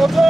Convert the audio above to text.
Okay.